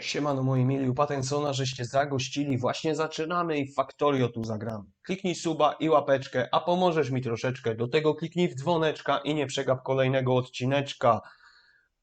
Siemano moi mili, u Patensona, żeście zagościli, właśnie zaczynamy i Factorio tu zagramy. Kliknij suba i łapeczkę, a pomożesz mi troszeczkę, do tego kliknij w dzwoneczka i nie przegap kolejnego odcineczka.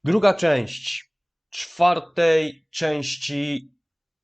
Druga część czwartej części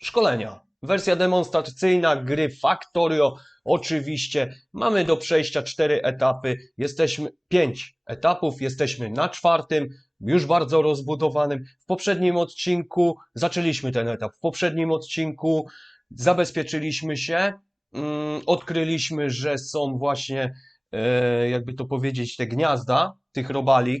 szkolenia. Wersja demonstracyjna gry Factorio. Oczywiście mamy do przejścia cztery etapy, jesteśmy pięć etapów, jesteśmy na czwartym, już bardzo rozbudowanym. W poprzednim odcinku zaczęliśmy ten etap. W poprzednim odcinku zabezpieczyliśmy się, mm, odkryliśmy, że są właśnie, e, jakby to powiedzieć, te gniazda tych robali,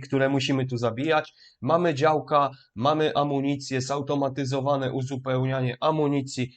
które musimy tu zabijać. Mamy działka, mamy amunicję, zautomatyzowane uzupełnianie amunicji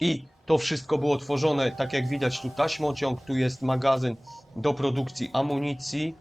i to wszystko było tworzone, tak jak widać tu taśmociąg, tu jest magazyn do produkcji amunicji.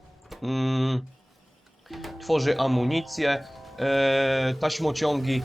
Tworzy amunicję, e, taśmociągi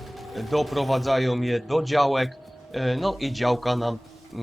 doprowadzają je do działek, e, no i działka nam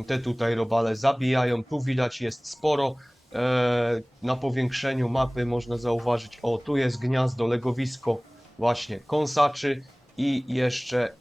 te tutaj robale zabijają. Tu widać jest sporo. E, na powiększeniu mapy można zauważyć, o tu jest gniazdo, legowisko właśnie kąsaczy i jeszcze,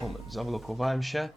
moment, zablokowałem się.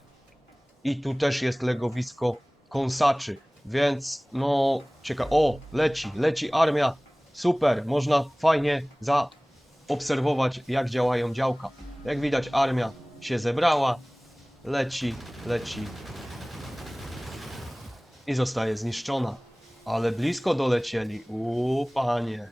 I tu też jest legowisko kąsaczy, więc no ciekawe, o leci, leci armia Super, można fajnie zaobserwować, jak działają działka. Jak widać, armia się zebrała, leci, leci i zostaje zniszczona. Ale blisko dolecieli. Uuu, panie.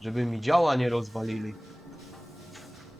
Żeby mi działa nie rozwalili.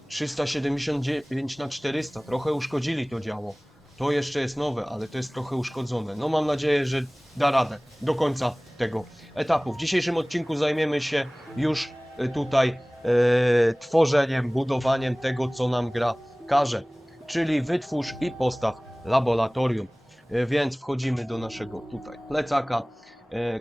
379 na 400. Trochę uszkodzili to działo. To jeszcze jest nowe, ale to jest trochę uszkodzone. No mam nadzieję, że da radę do końca tego etapu. W dzisiejszym odcinku zajmiemy się już e, tutaj e, tworzeniem, budowaniem tego, co nam gra każe. Czyli wytwórz i postaw laboratorium. E, więc wchodzimy do naszego tutaj plecaka. E,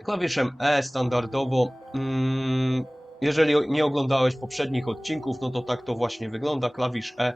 klawiszem E standardowo. Mm, jeżeli nie oglądałeś poprzednich odcinków, no to tak to właśnie wygląda. Klawisz E,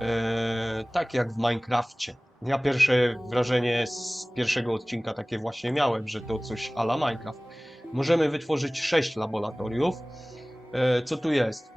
e tak jak w Minecrafcie. Ja pierwsze wrażenie z pierwszego odcinka takie właśnie miałem, że to coś ala Minecraft. Możemy wytworzyć 6 laboratoriów. E, co tu jest?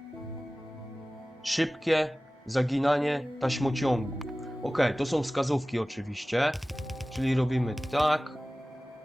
Szybkie zaginanie taśmociągu. Ok, to są wskazówki oczywiście. Czyli robimy tak.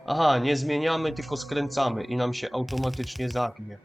Aha, nie zmieniamy, tylko skręcamy i nam się automatycznie zagnie.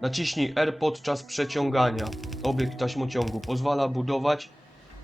Naciśnij R podczas przeciągania. Obiekt taśmociągu pozwala budować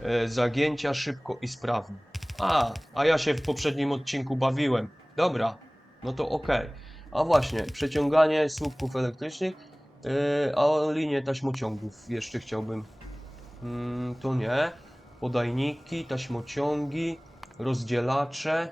e, zagięcia szybko i sprawnie. A, a ja się w poprzednim odcinku bawiłem. Dobra, no to ok. A właśnie, przeciąganie słupków elektrycznych, yy, a linię taśmociągów jeszcze chciałbym. Mm, to nie. Podajniki, taśmociągi, rozdzielacze.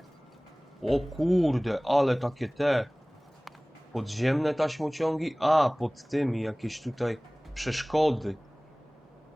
O kurde, ale takie te podziemne taśmociągi. A, pod tymi jakieś tutaj przeszkody.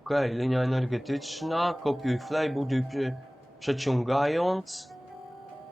Ok, linia energetyczna, kopiuj flej, buduj prze, przeciągając.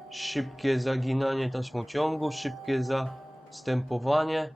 Szybkie zaginanie taśmociągu, szybkie zastępowanie.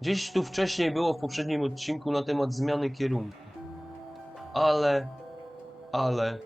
Gdzieś tu wcześniej było w poprzednim odcinku na temat zmiany kierunku. Ale, ale,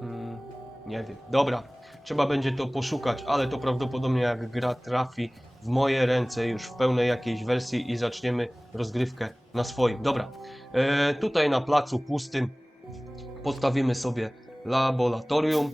mm, nie wiem. Dobra, trzeba będzie to poszukać, ale to prawdopodobnie jak gra trafi w moje ręce już w pełnej jakiejś wersji i zaczniemy rozgrywkę na swoim. Dobra, e, tutaj na placu pustym postawimy sobie laboratorium.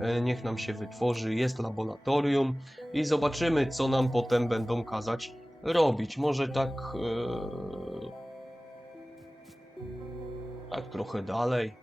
E, niech nam się wytworzy, jest laboratorium i zobaczymy, co nam potem będą kazać robić. Może tak. e, tak trochę dalej.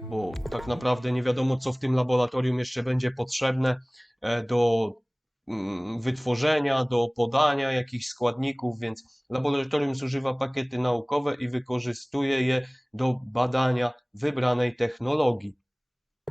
Bo tak naprawdę nie wiadomo, co w tym laboratorium jeszcze będzie potrzebne e, do wytworzenia, do podania jakichś składników, więc laboratorium zużywa pakiety naukowe i wykorzystuje je do badania wybranej technologii.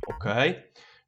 OK.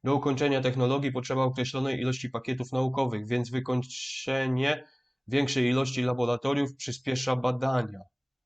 Do ukończenia technologii potrzeba określonej ilości pakietów naukowych, więc wykończenie większej ilości laboratoriów przyspiesza badania.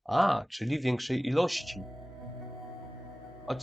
A, czyli większej ilości. A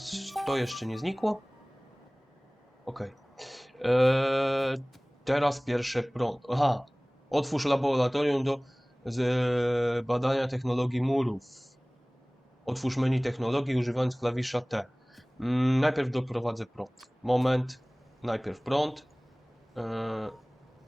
to jeszcze nie znikło? OK. Eee, teraz pierwsze prąd. Aha. Otwórz laboratorium do z, badania technologii murów. Otwórz menu technologii używając klawisza T. Mm, najpierw doprowadzę prąd. Moment. Najpierw prąd. Eee,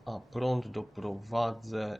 a, prąd doprowadzę.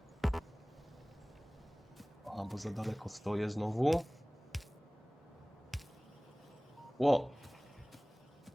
A, bo za daleko stoję znowu. Ło.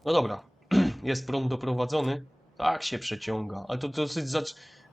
No dobra. Jest prąd doprowadzony. Tak się przeciąga. Ale to dosyć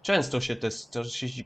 często się te,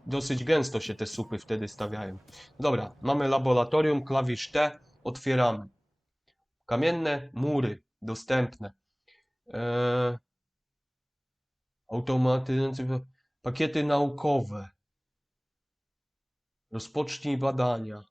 dosyć- gęsto się te supy wtedy stawiają. Dobra, mamy laboratorium, klawisz T, otwieramy. Kamienne mury dostępne. Eee, automaty, pakiety naukowe. Rozpocznij badania.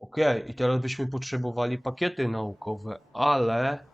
Ok, i teraz byśmy potrzebowali pakiety naukowe, ale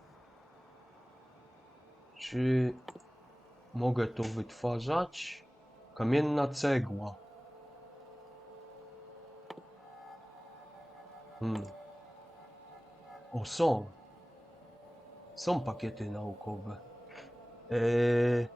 czy mogę to wytwarzać? Kamienna cegła. Hmm. O, są. Są pakiety naukowe. Eee,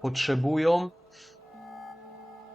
potrzebują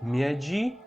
miedzi,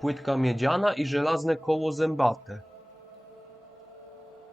płytka miedziana i żelazne koło zębate.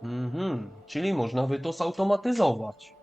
Mhm, czyli można by to zautomatyzować.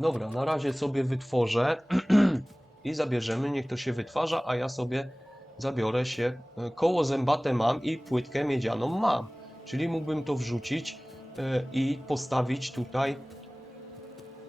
Dobra, na razie sobie wytworzę i zabierzemy, niech to się wytwarza, a ja sobie zabiorę się. e, Koło zębate mam i płytkę miedzianą mam, czyli mógłbym to wrzucić e, i postawić tutaj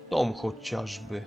tą chociażby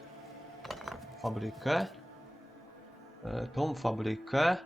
fabrykę. E, Tą fabrykę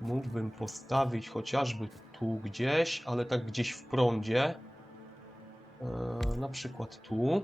mógłbym postawić chociażby tu gdzieś, ale tak gdzieś w prądzie. Na przykład tu.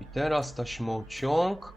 I teraz taśmociąg.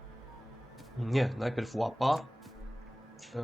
Nie, najpierw łapa. E,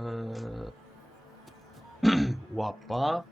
łapa.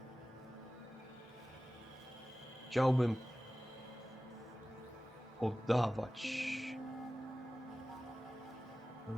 Chciałbym poddawać. E,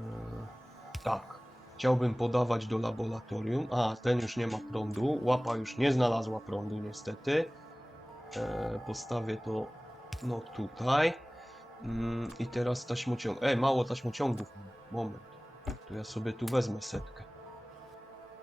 tak. Chciałbym podawać do laboratorium. A, ten już nie ma prądu. Łapa już nie znalazła prądu, niestety. E, postawię to no tutaj. Mm, I teraz taśmociąg. Ej, mało taśmociągów. Moment. To ja sobie tu wezmę setkę.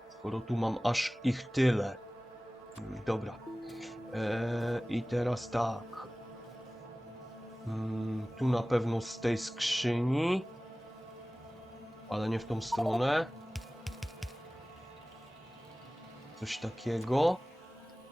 Skoro tu mam aż ich tyle. Mm, Dobra. E, I teraz tak. Mm, Tu na pewno z tej skrzyni. Ale nie w tą stronę. Coś takiego.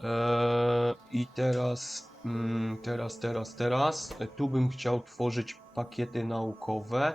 Eee, I teraz, mm, teraz, teraz, teraz. E, Tu bym chciał tworzyć pakiety naukowe.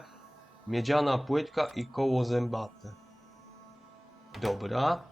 Miedziana płytka i koło zębate. Dobra.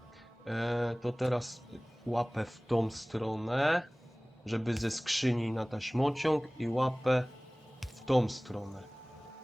Eee, to teraz łapę w tą stronę, żeby ze skrzyni na taśmociąg i łapę w tą stronę.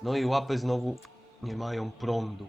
No i łapy znowu nie mają prądu.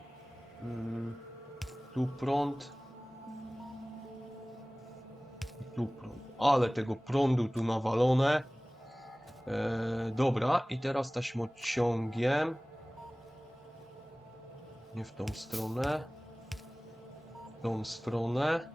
Mm, tu prąd. Ale tego prądu tu nawalone. E, dobra, i teraz taśmociągiem. Nie w tą stronę. W tą stronę.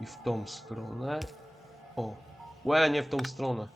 I w tą stronę. O. Łe, nie w tą stronę.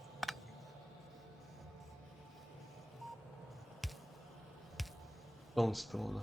W tą stronę.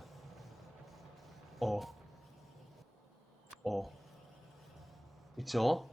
O. O. I co?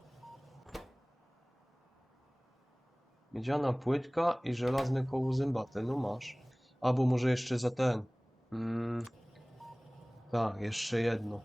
Miedziana płytka i żelazne koło zębate. No masz. Albo może jeszcze za ten. Mm. Tak, jeszcze jedno.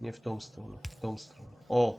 Nie w tą stronę, w tą stronę. O!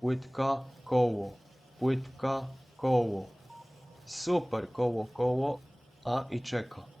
Płytka, koło. Płytka, koło. Super, koło, koło. A i czeka.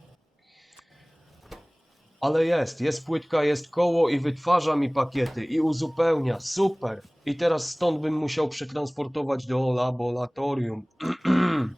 Ale jest, jest płytka, jest koło i wytwarza mi pakiety i uzupełnia. Super. I teraz stąd bym musiał przetransportować do laboratorium.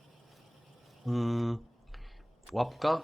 Mm, Łapka.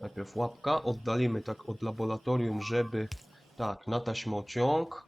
Najpierw łapka. Oddalimy tak od laboratorium, żeby... Tak, na taśmociąg.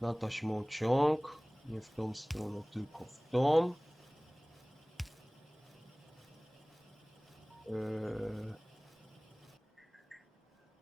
Na taśmociąg. Nie w tą stronę, tylko w tą. Yy...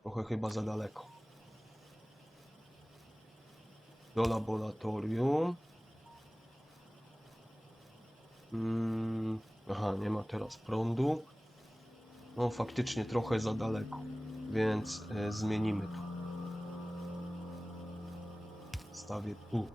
Trochę chyba za daleko. Do laboratorium. Mm, aha, nie ma teraz prądu. No, faktycznie trochę za daleko, więc e, zmienimy to. Stawię tu.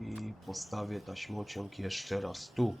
I postawię taśmociąg jeszcze raz tu.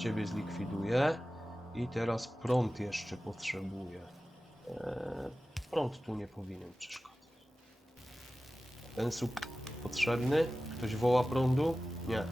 Ciebie zlikwiduję. I teraz prąd jeszcze potrzebuję. Eee, prąd tu nie powinien przeszkadzać. Ten słup potrzebny? Ktoś woła prądu? Nie.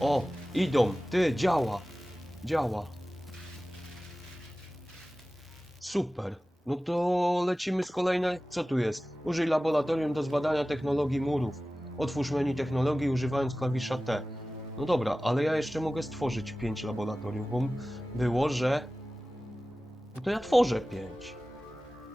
O, idą. Ty, działa. Działa. Super. No to lecimy z kolejnej. Co tu jest? Użyj laboratorium do zbadania technologii murów. Otwórz menu technologii używając klawisza T. No dobra, ale ja jeszcze mogę stworzyć 5 laboratoriów, bo było, że. No to ja tworzę 5.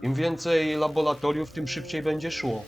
Im więcej laboratoriów, tym szybciej będzie szło.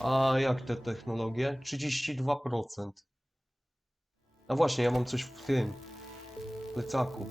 A jak te technologie? 32%. A właśnie, ja mam coś w tym plecaku.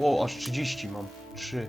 O, aż 30 mam. 3.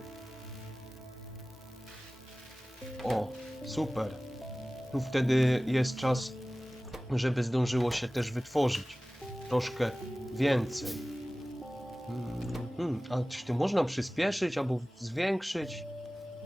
O, super. Tu wtedy jest czas, żeby zdążyło się też wytworzyć. Troszkę więcej. Mm, mm, a czy to można przyspieszyć albo zwiększyć?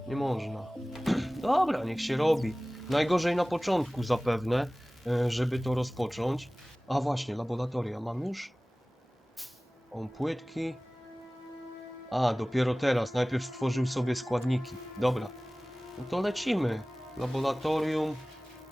Nie można. Dobra, niech się robi. Najgorzej na początku zapewne, e, żeby to rozpocząć. A właśnie, laboratoria mam już? On płytki. A, dopiero teraz. Najpierw stworzył sobie składniki. Dobra. No to lecimy. Laboratorium,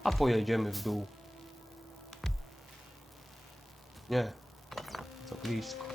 a pojedziemy w dół. Nie. Za blisko.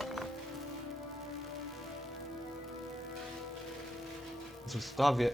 Zostawię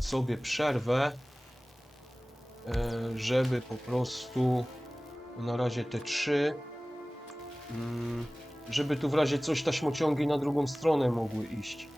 sobie przerwę, e, żeby po prostu na razie te trzy, mm, żeby tu w razie coś taśmociągi na drugą stronę mogły iść.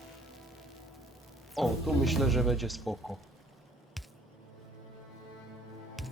O, tu myślę, że będzie spoko.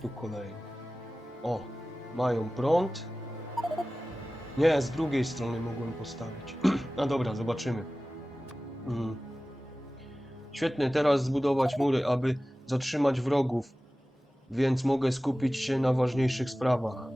Tu kolejny. O, mają prąd. Nie, z drugiej strony mogłem postawić. No dobra, zobaczymy. Mm. Świetnie, teraz zbudować mury, aby zatrzymać wrogów, więc mogę skupić się na ważniejszych sprawach.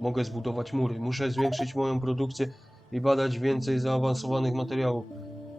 Mogę zbudować mury. Muszę zwiększyć moją produkcję i badać więcej zaawansowanych materiałów.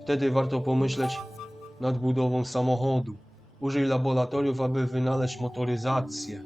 Wtedy warto pomyśleć nad budową samochodu. Użyj laboratoriów, aby wynaleźć motoryzację.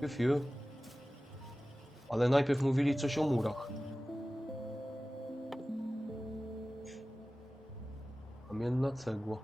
Fiu, fiu. Ale najpierw mówili coś o murach. Kamienna cegła.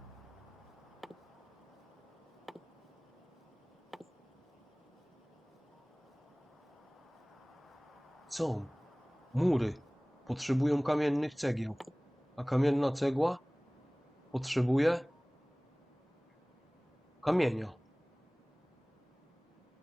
Co? Mury potrzebują kamiennych cegieł. A kamienna cegła potrzebuje kamienia.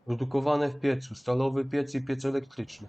Produkowane w piecu, stalowy piec i piec elektryczny.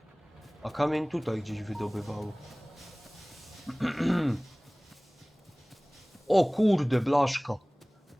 A kamień tutaj gdzieś wydobywało. o kurde, blaszka.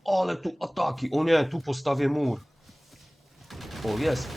Ale tu ataki. O nie, tu postawię mur. O, jest.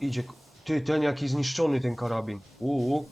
Idzie. Ty, ten jaki zniszczony ten karabin. Uuu.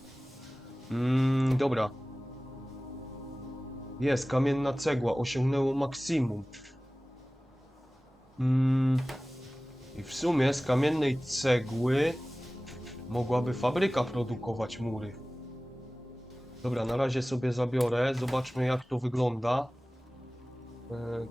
Mm, dobra. Jest, kamienna cegła. Osiągnęło maksimum. Mm. I w sumie z kamiennej cegły mogłaby fabryka produkować mury. Dobra, na razie sobie zabiorę. Zobaczmy jak to wygląda. E,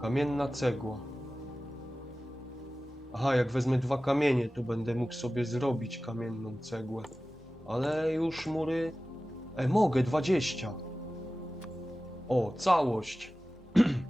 Kamienna cegła. Aha, jak wezmę dwa kamienie, to będę mógł sobie zrobić kamienną cegłę. Ale już mury... E, mogę, 20. O, całość.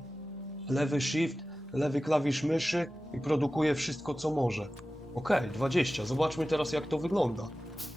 lewy shift, lewy klawisz myszy i produkuje wszystko co może. Okej, 20. Zobaczmy teraz jak to wygląda.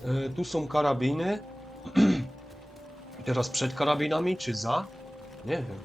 E, tu są karabiny. Teraz przed karabinami czy za? Nie wiem.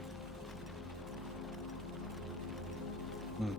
Hmm.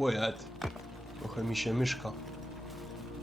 Ojej, trochę mi się myszka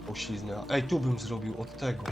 pośliznęła. Ej, tu bym zrobił od tego.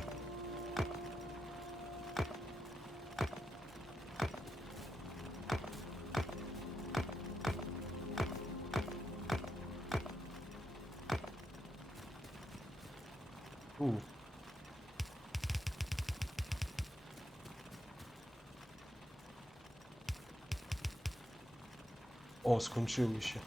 Skończyły się.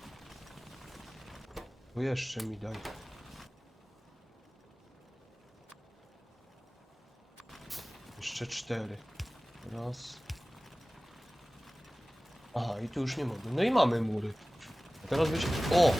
To jeszcze mi daj. Jeszcze cztery. Raz. Aha, i tu już nie mogę. No i mamy mury. Teraz być... O!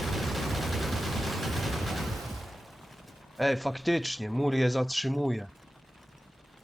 Ej, faktycznie, mur je zatrzymuje.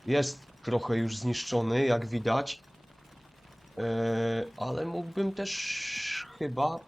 Jest trochę już zniszczony, jak widać. Eee, ale mógłbym też chyba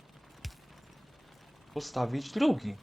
postawić drugi.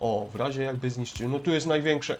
O, w razie jakby zniszczył. No tu jest największe.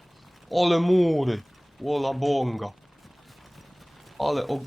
Ole mury! Wola bonga. Ale o...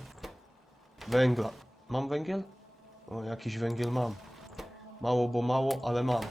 Węgla. Mam węgiel? O, jakiś węgiel mam. Mało, bo mało, ale mam.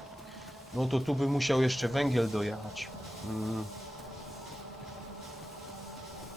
No to tu by musiał jeszcze węgiel dojechać. Mm.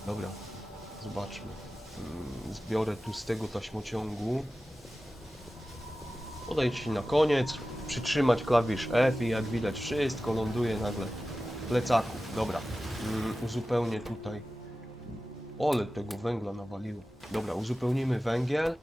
Dobra, zobaczmy. Mm, Zbiorę tu z tego taśmociągu. Podejdź na koniec, przytrzymać klawisz F i jak widać wszystko ląduje nagle w plecaku. Dobra, mm, uzupełnię tutaj. Ole tego węgla nawaliło. Dobra, uzupełnimy węgiel.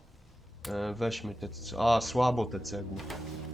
E, weźmy te... A, słabo te cegły.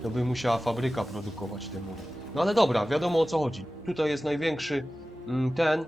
To by musiała fabryka produkować te mury. No ale dobra, wiadomo o co chodzi. Tutaj jest największy mm, ten.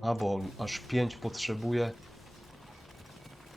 A, bo aż 5 potrzebuje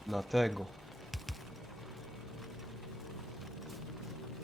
na tego.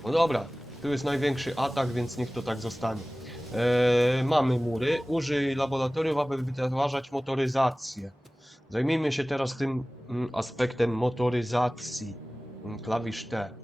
No dobra, tu jest największy atak, więc niech to tak zostanie. Eee, mamy mury. Użyj laboratorium, aby wytwarzać motoryzację. Zajmijmy się teraz tym mm, aspektem motoryzacji. Mm, Klawisz T.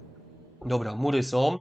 Dobra, mury są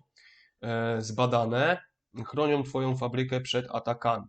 e, zbadane. Chronią Twoją fabrykę przed atakami.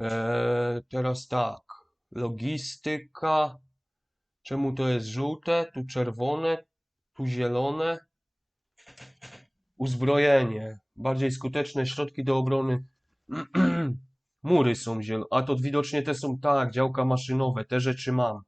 E, teraz tak. Logistyka. Czemu to jest żółte? Tu czerwone, tu zielone. Uzbrojenie. Bardziej skuteczne środki do obrony. Mury są zielone. A to widocznie te są tak, działka maszynowe. Te rzeczy mam.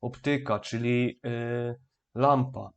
Optyka, czyli yy, lampa.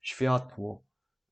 Światło.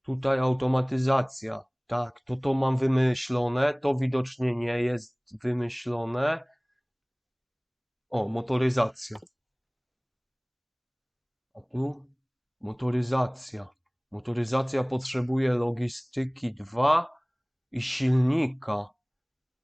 Tutaj automatyzacja. Tak, to to mam wymyślone. To widocznie nie jest wymyślone. O, motoryzacja. A tu motoryzacja. Motoryzacja potrzebuje logistyki 2 i silnika.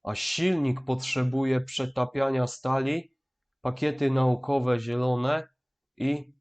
A silnik potrzebuje przetapiania stali, pakiety naukowe zielone i.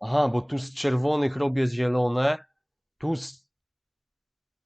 Aha, bo tu z czerwonych robię zielone, tu z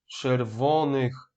czerwonych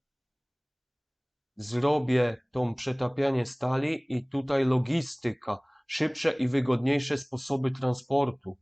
zrobię tą przetapianie stali i tutaj logistyka. Szybsze i wygodniejsze sposoby transportu.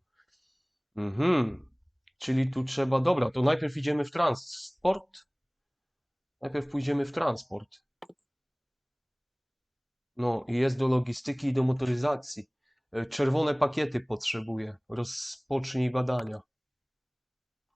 Mhm. Czyli tu trzeba. Dobra, to najpierw idziemy w transport. Najpierw pójdziemy w transport. No i jest do logistyki i do motoryzacji. E, Czerwone pakiety potrzebuję. Rozpocznij badania.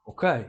Okej.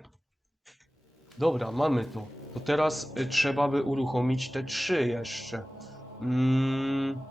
Dobra, mamy to. To teraz y, trzeba by uruchomić te trzy jeszcze. Mm,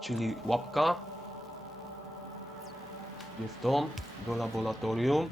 czyli łapka. W tą. Do laboratorium.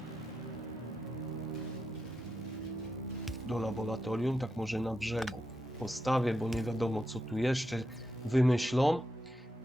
Do laboratorium, tak może na brzegu postawię, bo nie wiadomo co tu jeszcze wymyślą.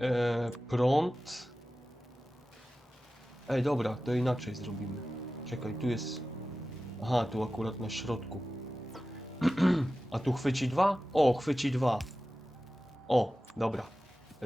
E, prąd. Ej, dobra, to inaczej zrobimy. Czekaj, tu jest. Aha, tu akurat na środku. A tu chwyci dwa? O, chwyci dwa. O, dobra.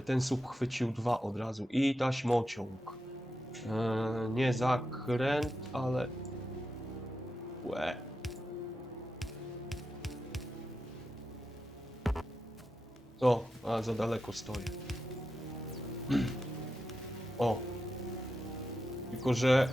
Ten słup chwycił dwa od razu. I taśmociąg. E, nie zakręt, ale. Łe. To, a za daleko stoję. O. Tylko, że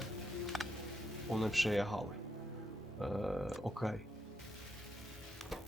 one przejechały. Eee, Okej.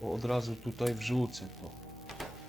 To Od razu tutaj wrzucę to.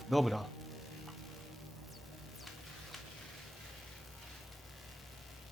Dobra.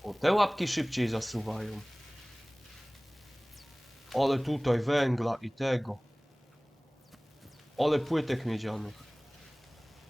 O, te łapki szybciej zasuwają. Ale tutaj węgla i tego. Ale płytek miedzianych.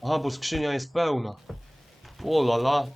Aha, bo skrzynia jest pełna. O la.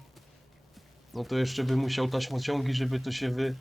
No to jeszcze by musiał taśmociągi, żeby to się wy,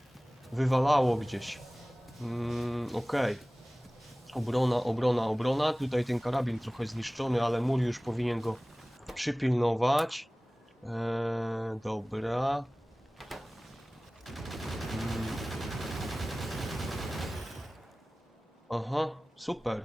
wywalało gdzieś. Mm, Okej. Obrona, obrona, obrona. Tutaj ten karabin trochę zniszczony, ale mur już powinien go przypilnować. Eee, dobra. Aha, super.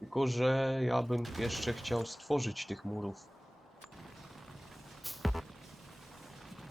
Tylko, że ja bym jeszcze chciał stworzyć tych murów.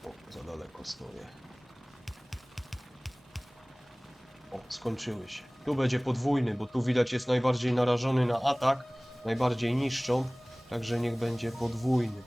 O, za daleko stoję. O, skończyły się. Tu będzie podwójny, bo tu widać jest najbardziej narażony na atak, najbardziej niszczą, także niech będzie podwójny.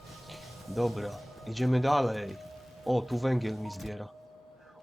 Dobra, idziemy dalej. O, tu węgiel mi zbiera.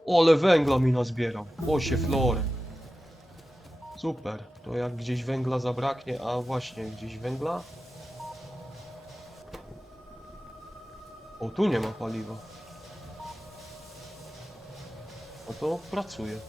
O, ale węgla mi nazbierał. O, się florę. Super, to jak gdzieś węgla zabraknie, a właśnie gdzieś węgla? O, tu nie ma paliwa. O to pracuje.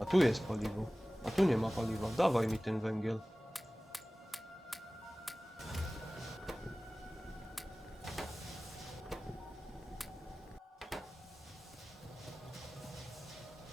A tu jest paliwo. A tu nie ma paliwa. Dawaj mi ten węgiel.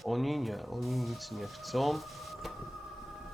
Oni nie, oni nic nie chcą.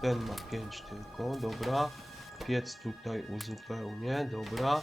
Ten ma 5 tylko, dobra. Piec tutaj uzupełnię, dobra.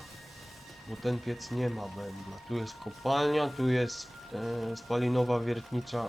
Bo ten piec nie ma węgla. Tu jest kopalnia, tu jest e, spalinowa wiertnicza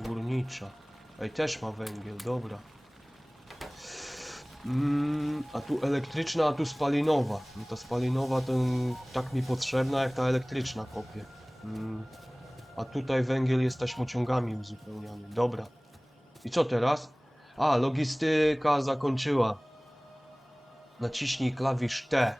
górnicza. Ej, też ma węgiel, dobra. Mm, a tu elektryczna, a tu spalinowa. No ta spalinowa to tak mi potrzebna, jak ta elektryczna kopie. Mm, a tutaj węgiel jest taśmociągami uzupełniany. Dobra. I co teraz? A, logistyka zakończyła. Naciśnij klawisz T.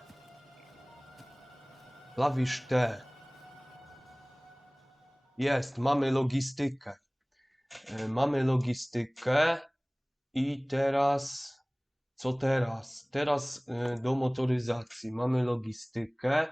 Klawisz T. Jest, mamy logistykę. E, Mamy logistykę i teraz co teraz? Teraz e, do motoryzacji mamy logistykę.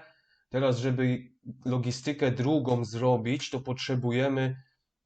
Teraz, żeby logistykę drugą zrobić, to potrzebujemy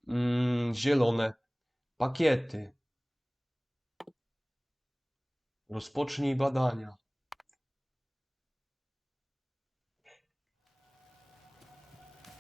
mm, zielone pakiety. Rozpocznij badania.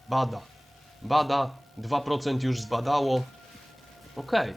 Bada. Bada. 2% już zbadało. Okej.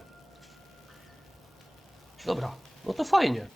Dobra, no to fajnie.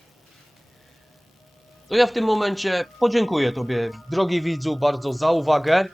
To ja w tym momencie podziękuję Tobie, drogi widzu, bardzo za uwagę.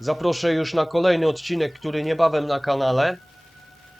Zaproszę już na kolejny odcinek, który niebawem na kanale.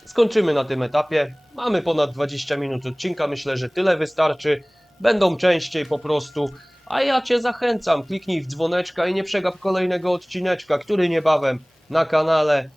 Skończymy na tym etapie. Mamy ponad 20 minut odcinka, myślę, że tyle wystarczy. Będą częściej po prostu. A ja Cię zachęcam, kliknij w dzwoneczka i nie przegap kolejnego odcineczka, który niebawem na kanale,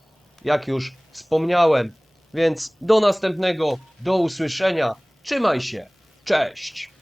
jak już wspomniałem. Więc do następnego, do usłyszenia. Trzymaj się. Cześć.